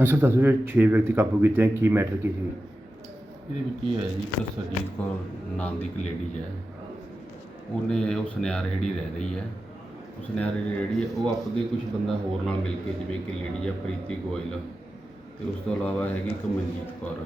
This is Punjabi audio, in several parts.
ਹਾਂ ਸਰ, ਦੱਸੋ ਜਿਹੜੇ 6 ਵਿਅਕਤੀ ਕਾਬੂ ਕੀਤੇ ਆ, ਕੀ ਮੈਟਰ ਕੀ ਸੀ? ਇਹਦੇ ਵਿੱਚ ਇਹ ਹੈ ਜੀ? ਇੱਕ ਸਰਜੀਤ ਕੌਰ ਨਾਮ ਦੀ ਇੱਕ ਲੇਡੀ ਹੈ। ਉਹਨੇ, ਉਹ ਸੁਨਿਆਰ ਜਿਹੜੀ ਰਹਿ ਰਹੀ ਹੈ। ਉਹ ਸੁਨਿਆਰੇ ਜਿਹੜੀ ਹੈ, ਉਹ ਆਪਦੇ ਕੁਝ ਬੰਦਾ ਹੋਰ ਨਾਲ ਮਿਲ ਕੇ, ਜਿਵੇਂ ਕਿ ਲੇਡੀ ਹੈ ਪ੍ਰੀਤੀ ਗੋਇਲ। ਤੇ ਉਸ ਤੋਂ ਇਲਾਵਾ ਹੈਗੀ ਇੱਕ ਮਨਜੀਤ ਕੌਰ।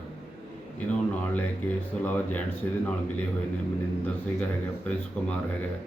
ਇਹਨਾਂ ਨੂੰ ਨਾਲ ਲੈ ਕੇ ਇਸ ਤੋਂ ਇਲਾਵਾ ਜੈਂਟਸ ਇਹਦੇ ਨਾਲ ਮਿਲੇ ਹੋਏ ਨੇ, ਮਨਿੰਦਰ ਸਿੰਘ ਹੈਗਾ, ਪ੍ਰਿੰਸ ਕੁਮਾਰ ਹੈਗਾ।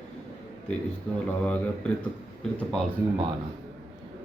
ਤੇ ਇਸ ਤੋਂ ਇਲਾਵਾ ਹੈਗਾ ਪ੍ਰਿਤ, ਪ੍ਰਿਤਪਾਲ ਸਿੰਘ ਮਾਨ।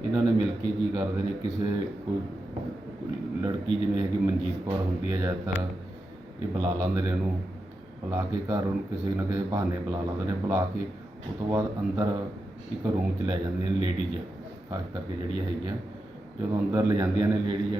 ਇਹਨਾਂ ਨੇ ਮਿਲ ਕੇ ਕੀ ਕਰਦੇ ਨੇ? ਕਿਸੇ ਕੋਈ ਲੜਕੀ ਜਿਵੇਂ ਹੈਗੀ ਮਨਜੀਤ ਕੌਰ ਹੁੰਦੀ ਹੈ ਜ਼ਿਆਦਾਤਰ, ਇਹ ਬੁਲਾ ਲੈਂਦੇ ਨੇ ਉਹਨੂੰ। ਬੁਲਾ ਕੇ ਘਰ ਉਹਨੂੰ ਕਿਸੇ ਨਾ ਕਿਸੇ ਬਹਾਨੇ ਬੁਲਾ ਲੈਂਦੇ ਨੇ। ਬੁਲਾ ਕੇ ਉਸ ਤੋਂ ਬਾਅਦ ਅੰਦਰ ਇੱਕ ਰੂਮ 'ਚ ਲੈ ਜਾਂਦੇ ਨੇ ਲੇਡੀਜ਼ ਖਾਸ ਕਰਕੇ ਜਿਹੜੀਆਂ ਹੈਗੀਆਂ। ਜਦੋਂ ਅੰਦਰ ਲੈ ਜਾਂਦੀਆਂ ਨੇ ਲੇਡੀਜ਼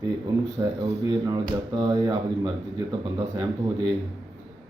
ਤੇ ਉਹਨੂੰ ਸਹਿ- ਉਹਦੇ ਨਾਲ ਜਾਂ ਤਾਂ ਇਹ ਆਪਦੀ ਮਰਜ਼ੀ ਜੇ ਤਾਂ ਬੰਦਾ ਸਹਿਮਤ ਹੋ ਜੇ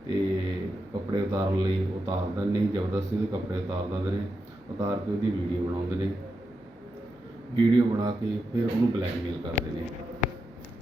ਤੇ ਕੱਪੜੇ ਉਤਾਰਨ ਲਈ ਉਤਾਰਦਾ ਨਹੀਂ ਜ਼ਬਰਦਸਤੀ ਦੇ ਕੱਪੜੇ ਉਤਾਰ ਦਿੰਦੇ ਨੇ, ਉਤਾਰ ਕੇ ਉਹਦੀ ਵੀਡੀਓ ਬਣਾਉਂਦੇ ਨੇ। ਵੀਡੀਓ ਬਣਾ ਕੇ ਫਿਰ ਉਹਨੂੰ ਬਲੈਕਮੇਲ ਕਰਦੇ ਨੇ।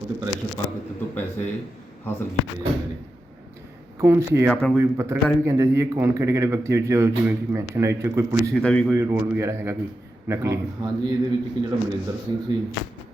ਉਹਦੇ ਪ੍ਰੈਸ਼ਰ ਪਾ ਕੇ ਤੇ ਤੋਂ ਪੈਸੇ ਹਾਸਲ ਕੀਤੇ ਜਾਂਦੇ ਨੇ। ਕੌਣ ਸੀ ਇਹ? ਆਪਣਾ ਕੋਈ ਪੱਤਰਕਾਰ ਵੀ ਕਹਿੰਦੇ ਸੀ ਇਹ ਕੌਣ ਕਿਹੜੇ ਕਿਹੜੇ ਵਿਅਕਤੀ ਜਿਵੇਂ ਕਿ ਮੈਂਸ਼ਨ ਹੈ ਵਿੱਚ ਕੋਈ ਪੁਲਿਸ ਦਾ ਵੀ ਕੋਈ ਰੋਲ ਵਗੈਰਾ ਹੈਗਾ ਕੋਈ ਨਕਲੀ? ਹਾਂ- ਹਾਂਜੀ ਇਹਦੇ ਵਿੱਚ ਇੱਕ ਜਿਹੜਾ ਮਨਿੰਦਰ ਸਿੰਘ ਸੀ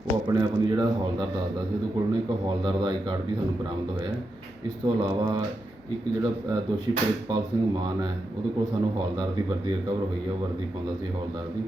ਉਹ ਆਪਣੇ ਆਪ ਨੂੰ ਜਿਹੜਾ ਹੌਲਦਾਰ ਦੱਸਦਾ ਸੀ। ਉਹਦੇ ਕੋਲ ਨਾ ਇੱਕ ਹੌਲਦਾਰ ਦਾ ਆਈ ਕਾਰਡ ਵੀ ਸਾਨੂੰ ਬਰਾਮਦ ਹੋਇਆ। ਹੈ। ਇਸ ਤੋਂ ਇਲਾਵਾ ਇੱਕ ਜਿਹੜਾ ਅ, ਦੋਸ਼ੀ ਪ੍ਰਿਤਪਾਲ ਸਿੰਘ ਮਾਨ ਹੈ ਉਹਦੇ ਕੋਲ ਸਾਨੂੰ ਹੌਲਦਾਰ ਦੀ ਵਰਦੀ ਰਿਕਵਰ ਹੋਈ ਹੈ। ਉਹ ਵਰਦੀ ਪਾਉਂਦਾ ਸੀ ਹੌਲਦਾਰ ਦੀ।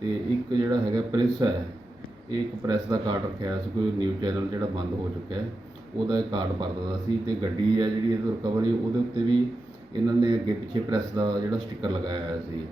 ਤੇ ਇੱਕ ਜਿਹੜਾ ਹੈਗਾ ਪ੍ਰੈਸ ਹੈ, ਇਹ ਇੱਕ ਪ੍ਰੈਸ ਦਾ ਕਾਰਡ ਰੱਖਿਆ ਹੋਇਆ ਸੀ, ਕੋਈ ਨਿਊਜ਼ ਚੈਨਲ ਜਿਹੜਾ ਬੰਦ ਹੋ ਚੁੱਕਿਆ ਹੈ, ਉਹਦਾ ਇਹ ਕਾਰਡ ਵਰਤਦਾ ਸੀ ਤੇ ਗੱਡੀ ਹੈ ਜਿਹੜੀ ਇਹਦੇ ਰਿਕਵਰ ਹੋਈ ਉਹਦੇ ਉੱਤੇ ਵੀ ਇਹਨਾਂ ਨੇ ਅੱਗੇ ਪਿੱਛੇ ਪ੍ਰੈਸ ਦਾ ਜਿਹੜਾ ਸਟicker ਲਗਾਇਆ ਹੋਇਆ ਸੀ।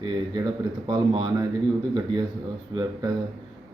ਤੇ ਜਿਹੜਾ ਪ੍ਰਿਤਪਾਲ ਮਾਨ ਹੈ ਜਿਹੜੀ ਉਹਦੀ ਗੱਡੀ ਹੈ ਸਵਿਫਟ ਹੈ,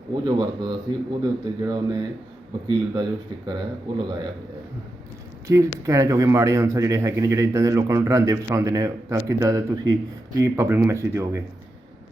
ਉਹ ਜੋ ਵਰਤਦਾ ਸੀ, ਉਹਦੇ ਉੱਤੇ ਜਿਹੜਾ ਉਹਨੇ ਵਕੀਲ ਦਾ ਜੋ ਸਟicker ਹੈ, ਉਹ ਲਗਾਇਆ ਹੋਇਆ ਹੈ। ਕੀ ਕਹਿਣਾ ਚਾਹੋਗੇ ਮਾੜੇ ਅਨਸਰ ਜਿਹੜੇ ਹੈਗੇ ਨੇ, ਜਿਹੜੇ ਇਦਾਂ ਦੇ ਲੋਕਾਂ ਨੂੰ ਡਰਾਉਂਦੇ, ਫਸਾਉਂਦੇ ਨੇ, ਤਾਂ ਕਿੱਦਾਂ ਦਾ ਤੁਸੀਂ, ਕੀ ਪਬਲਿਕ ਨੂੰ ਮੈਸੇਜ ਦਿਓਗੇ?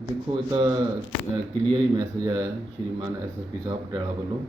ਦੇਖੋ ਇਹ ਤਾਂ ਕਲੀਅਰ ਹੀ ਮੈਸੇਜ ਹੈ ਸ਼੍ਰੀਮਾਨ ਐਸਐਸਪੀ ਸਾਹਿਬ ਪਟਿਆਲਾ ਵੱਲੋਂ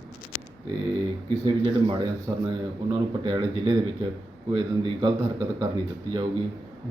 ਤੇ ਕਿਸੇ ਵੀ ਜਿਹੜੇ ਮਾੜੇ ਅਨਸਰ ਨੇ ਉਹਨਾਂ ਨੂੰ ਪਟਿਆਲੇ ਜ਼ਿਲ੍ਹੇ ਦੇ ਵਿੱਚ ਕੋਈ ਇਦਾਂ ਦੀ ਗਲਤ ਹਰਕਤ ਕਰਨੀ ਦਿੱਤੀ ਜਾਊਗੀ।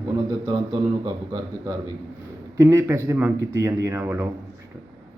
ਉਹਨਾਂ ਤੇ ਤੁਰੰਤ ਉਹਨਾਂ ਨੂੰ ਕਾਬੂ ਕਰਕੇ ਕਾਰਵਾਈ ਕੀਤੀ ਜਾਊਗੀ। ਕਿੰਨੇ ਪੈਸੇ ਦੀ ਮੰਗ ਕੀਤੀ ਜਾਂਦੀ ਹੈ ਇਹਨਾਂ ਵੱਲੋਂ?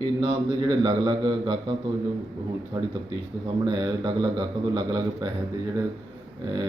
ਇਹਨਾਂ ਦੇ ਜਿਹੜੇ ਅਲੱਗ-ਅਲੱਗ ਗਾਹਕਾਂ ਤੋਂ ਜੋ ਹੁਣ ਸਾਡੀ ਤਫਤੀਸ਼ ਦੇ ਸਾਹਮਣੇ ਆਇਆ ਅਲੱਗ-ਅਲੱਗ ਗਾਹਕਾਂ ਤੋਂ ਅਲੱਗ-ਅਲੱਗ ਪੈਸੇ ਦੇ ਜਿਹੜੇ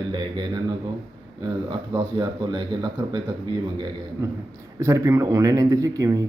ਲੈ ਗਏ ਨੇ ਇਹਨਾਂ ਤੋਂ 8-10 ਹਜ਼ਾਰ ਤੋਂ ਲੈ ਕੇ ਲੱਖ ਰੁਪਏ ਤੱਕ ਵੀ ਇਹ ਮੰਗਿਆ ਗਿਆ। ਇਹ ਸਾਰੀ ਪੇਮੈਂਟ ਆਨਲਾਈਨ ਲੈਂਦੇ ਸੀ ਕਿਵੇਂ?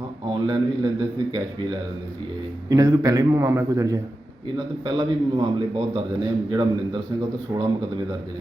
ਹਾਂ ਆਨਲਾਈਨ ਵੀ ਲੈਂਦੇ ਸੀ ਕੈਸ਼ ਵੀ ਲੈ ਲੈਂਦੇ ਸੀ ਇਹ। ਇਹਨਾਂ ਦਾ ਕੋਈ ਪਹਿਲੇ ਵੀ ਮਾਮਲਾ ਕੋਈ ਦਰਜ ਹੈ? ਇਹਨਾਂ ਤੋਂ ਪਹਿਲਾਂ ਵੀ ਮਾਮਲੇ ਬਹੁਤ ਦਰਜ ਨੇ ਜਿਹੜਾ ਮਨਿੰਦਰ ਸਿੰਘ ਉਹ ਤੇ 16 ਮੁਕੱਦਮੇ ਦਰਜ ਨੇ।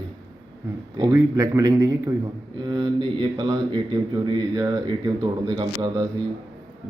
ਉਹ ਵੀ ਬਲੈਕਮੇਲਿੰਗ ਦੀ ਹੈ ਕੋਈ ਹੋਰ? ਅਹ ਨਹੀਂ ਇਹ ਪਹਿਲਾਂ ਏਟੀਐਮ ਚੋਰੀ ਜਾਂ ਏਟੀਐਮ ਤੋੜਨ ਦੇ ਕੰਮ ਕਰਦਾ ਸੀ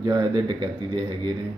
ਜਾਂ ਇਹਦੇ ਡਕੈਤੀ ਦੇ ਹੈਗੇ ਨੇ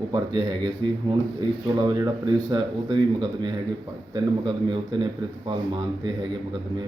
ਉਹ ਪਰਚੇ ਹੈਗੇ ਸੀ। ਹੁਣ ਇਸ ਤੋਂ ਇਲਾਵਾ ਜਿਹੜਾ ਪ੍ਰਿੰਸ ਹੈ ਉਹ ਤੇ ਵੀ ਮੁਕੱਦਮੇ ਹੈਗੇ ਤਿੰਨ ਮੁਕੱਦਮੇ ਉਹ ਤੇ ਨੇ ਪ੍ਰਿਤਪਾਲ ਮਾਨ ਤੇ ਹੈਗੇ ਮੁਕੱਦਮੇ।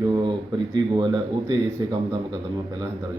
ਜੋ ਪ੍ਰੀਤੀ ਗੋਇਲ ਹੈ ਉਹ ਤੇ ਇਸੇ ਕੰਮ ਦਾ ਮੁਕੱਦਮਾ ਪਹਿਲਾਂ ਹੀ ਦਰਜ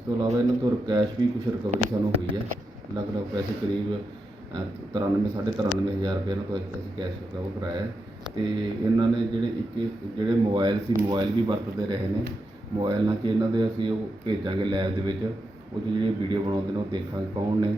ਇਸ ਤੋਂ ਇਲਾਵਾ ਇਹਨਾਂ ਤੋਂ ਕੈਸ਼ ਵੀ ਕੁਝ ਰਿਕਵਰੀ ਸਾਨੂੰ ਹੋਈ ਹੈ। ਲਗਭਗ ਪੈਸੇ ਕਰੀਬ ਅਹ, 93 93500 ਹਜ਼ਾਰ ਰੁਪਏ ਇਹਨਾਂ ਤੋਂ ਅਸੀਂ ਕੈਸ਼ ਰਿਕਵਰ ਕਰਾਇਆ ਹੈ। ਤੇ ਇਹਨਾਂ ਨੇ ਜਿਹੜੇ ਇੱਕ ਜਿਹੜੇ ਮੋਬਾਈਲ ਸੀ ਮੋਬਾਈਲ ਵੀ ਵਰਤਦੇ ਰਹੇ ਨੇ। ਮੋਬਾਈਲ ਨਾਲ ਕਿ ਇਹਨਾਂ ਦੇ ਅਸੀਂ ਉਹ ਭੇਜਾਂਗੇ ਲੈਬ ਦੇ ਵਿੱਚ। ਉਹ 'ਚ ਜਿਹੜੇ ਵੀਡੀਓ ਬਣਾਉਂਦੇ ਨੇ ਉਹ ਦੇਖਾਂਗੇ ਕੌਣ ਨੇ।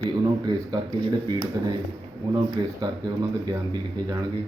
ਤੇ ਉਹਨਾਂ ਨੂੰ ਟਰੇਸ ਕਰਕੇ ਜਿਹੜੇ ਪੀੜਤ ਨੇ ਉਹਨਾਂ ਨੂੰ ਟਰੇਸ ਕਰਕੇ ਉਹਨਾਂ ਦੇ ਬਿਆਨ ਵੀ ਲਿਖੇ ਜਾਣਗੇ।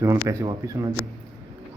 ਤੇ ਹੁਣ ਪੈਸੇ ਵਾਪਸ ਹੋਣਾ ਦੇ?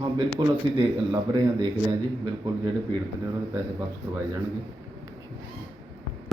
ਹਾਂ ਬਿਲਕੁਲ ਅਸੀਂ ਦੇ ਲੱਭ ਰਹੇ ਹਾਂ ਦੇਖ ਰਹੇ ਹਾਂ ਜੀ। ਬਿਲਕੁਲ ਜਿਹੜੇ ਪੀੜਤ ਨੇ ਉਹਨਾਂ ਦੇ ਪੈਸੇ ਵਾਪਸ ਕਰਵਾਏ ਜਾਣਗੇ।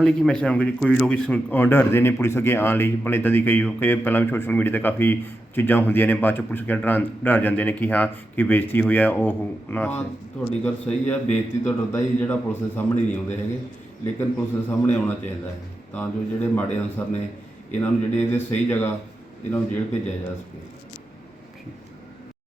ਲਈ ਕੀ ਮੈਸੇਜ ਆਉਂਗੇ ਜੀ? ਕੋਈ ਲੋਕ ਇਸ ਅਹ ਡਰਦੇ ਨੇ ਪੁਲਿਸ ਅੱਗੇ ਆਉਣ ਲਈ ਮਤਲਬ ਇਦਾਂ ਦੀ ਕਈ ਕਈ ਪਹਿਲਾਂ ਵੀ ਸੋਸ਼ਲ ਮੀਡੀਆ ਤੇ ਕਾਫੀ ਚੀਜ਼ਾਂ ਹੁੰਦੀਆਂ ਨੇ ਬਾਅਦ ਚ ਪੁਲਿਸ ਅੱਗੇ ਡਰਾਂ ਡਰ ਜਾਂਦੇ ਨੇ ਕਿ ਹਾਂ ਕਿ ਬੇਇੱਜ਼ਤੀ ਹੋਈ ਹੈ ਉਹ ਨਾ ਹਾਂ ਤੁਹਾਡੀ ਗੱਲ ਸਹੀ ਹੈ ਬੇਇੱਜ਼ਤੀ ਤੋਂ ਡਰਦਾ ਹੀ ਜਿਹੜਾ ਪੁਲਿਸ ਦੇ ਸਾਹਮਣੇ ਨਹੀਂ ਆਉਂਦੇ ਹੈਗੇ ਲੇਕਿਨ ਪੁਲਿਸ ਦੇ ਸਾਹਮਣੇ ਆਉਣਾ ਚਾਹੀਦਾ ਹੈ। ਤਾਂ ਜੋ ਜਿਹੜੇ ਮਾੜੇ ਅਨਸਰ ਨੇ ਇਹਨਾਂ ਨੂੰ ਜਿਹੜੇ ਇਹਦੇ ਸਹੀ ਜਗ੍ਹਾ ਇਹਨਾਂ ਨੂੰ ਜੇਲ੍ਹ ਭੇਜਿਆ ਜਾ ਸਕੇ।